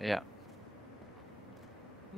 Yeah.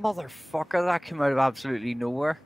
Motherfucker, that came out of absolutely nowhere.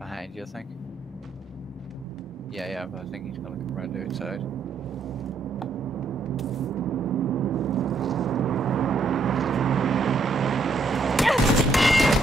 Behind you, I think. Yeah, yeah, but I think he's gonna come around the outside.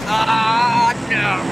Ah, no!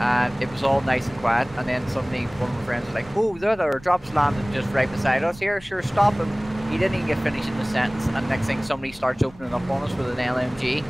And it was all nice and quiet, and then suddenly one of my friends was like, Oh, there, there, a drop's landed just right beside us here, sure, stop him. He didn't even get finished in the sentence, and next thing somebody starts opening up on us with an LMG.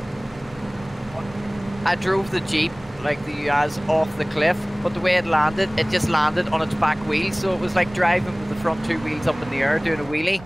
I drove the Jeep, like the as off the cliff, but the way it landed, it just landed on its back wheels, so it was like driving with the front two wheels up in the air, doing a wheelie,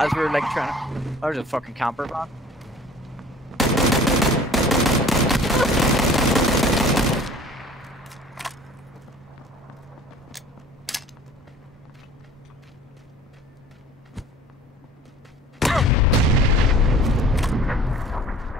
as we were like trying to... There's a fucking camper van.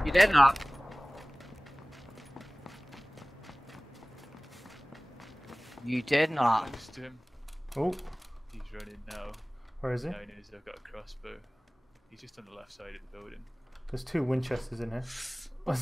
You did not. You did not. To him. Oh, He's running now. where is he? Now he knows I've got a crossbow. He's just on the left side of the building. There's two Winchesters in here.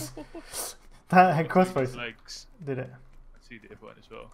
That had crossbows. Legs. Did it? I see the other one as well.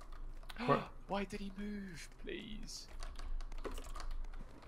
Why did he move, please?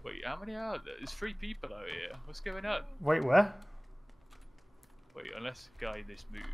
Wait, how many are there? There's three people out here. What's going on? Wait, where? Wait, unless the guy in this moved.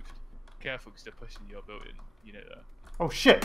Careful, because they're pushing your building. You know that. Oh shit!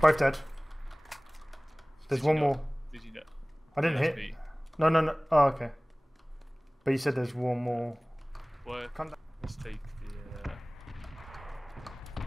Both dead. There's Did one more. Did you know? I didn't hit. me. No, no, no. Oh, okay. But you said there's one more. Well, Come down. let's take the uh,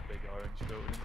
big orange building.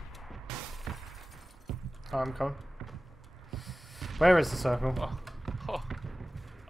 Oh, I'm coming. Where is the circle? Oh.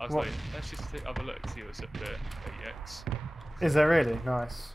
I was What? like, let's just have a look, see what's up there. AX. Is there really? Nice.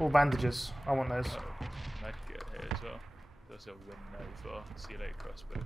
All bandages. I want those. Oh, medkit here as well. There's a win now for see you later crossbow.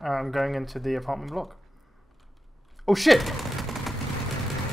I'm going into the apartment block. Oh shit! Upstairs,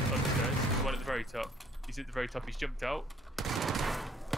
there's one at the very top. He's at the very top, he's jumped out.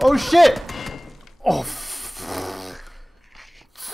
Oh shit! Oh.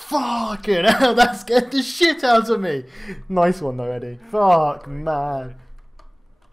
Fucking hell! That scared the shit out of me. Nice one though, Eddie. Fuck man.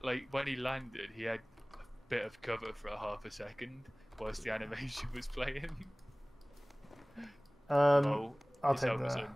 Like, when he landed, he had a bit of cover for a half a second whilst the animation was playing. Um, oh, I'll take that.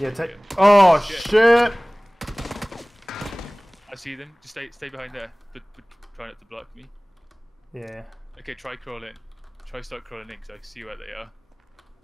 Yeah, take. Oh Shit. shit! I see them. Just stay, stay behind there, but, but try not to block me. Yeah. Okay, try crawling. Try start crawling in because I see where they are.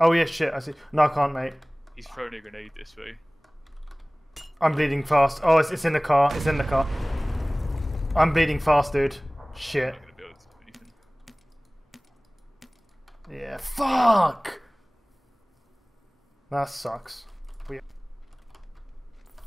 Oh yeah, shit. I see. No, I can't, mate. He's throwing a grenade this way. I'm bleeding fast. Oh, it's, it's in the car. It's in the car. I'm bleeding fast, dude. Shit. I'm gonna be able to do anything. Yeah. Fuck. That sucks. We.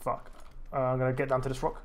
Fuck. Uh, I'm gonna get down to this rock.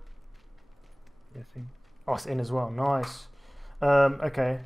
Yeah. Oh, it's in as well. Nice. Um. Okay.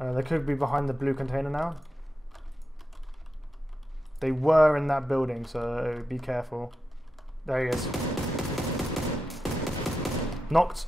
Uh, they could be behind the blue container now. They were in that building, so be careful. There he is. Knocked.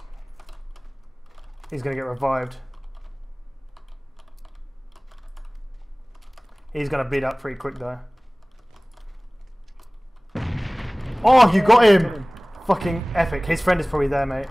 He's gonna get revived. He's gonna beat up pretty quick though. Oh, you got him! Fucking epic. His friend is probably there, mate.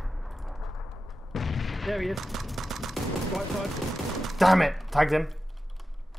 There he is. Right side. Damn it! Tagged him.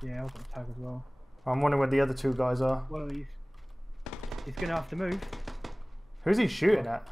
Yeah, I was going tag as well. I'm wondering where the other two guys are. Well, he's, he's going to have to move. Who's he shooting at?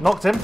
Knocked him.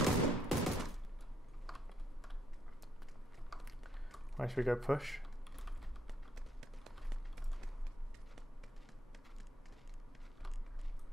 Where should we go push?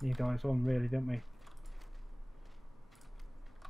Need eyes on really, don't we?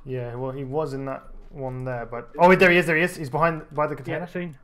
Yeah, well he was in that one there, but oh, wait, there he is. There he is. He's behind by the Yeah, container. seen.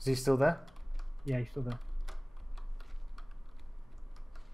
Is he still there? Yeah, he's still there.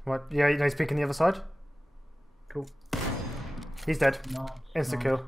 What? Yeah, no, he's peeking the other side. Cool. He's dead. Nice. Insta nice. kill.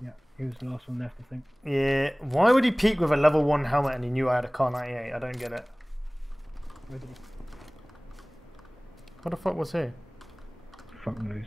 Yeah, he was the last one left, I think. Yeah. Why would he peek with a level one helmet and he knew I had a Kar 98? I don't get it. Where did he? What the fuck was he? Fuck knows.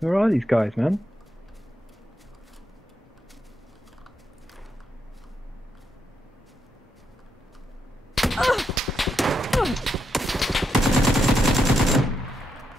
Where are these guys, man?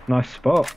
Nice spot.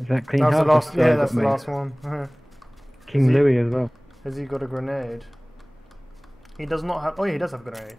Is that clean That was the last. Yeah, that's the last one. King he- Louis as well. Has he got a grenade? He does not have. Oh, yeah, he does have a grenade.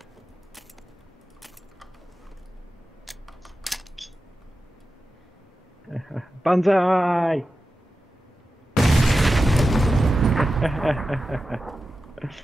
Banzai!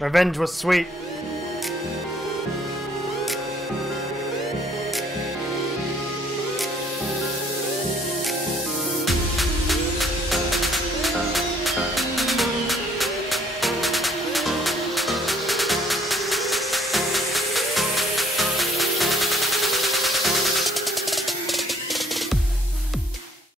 Revenge was sweet.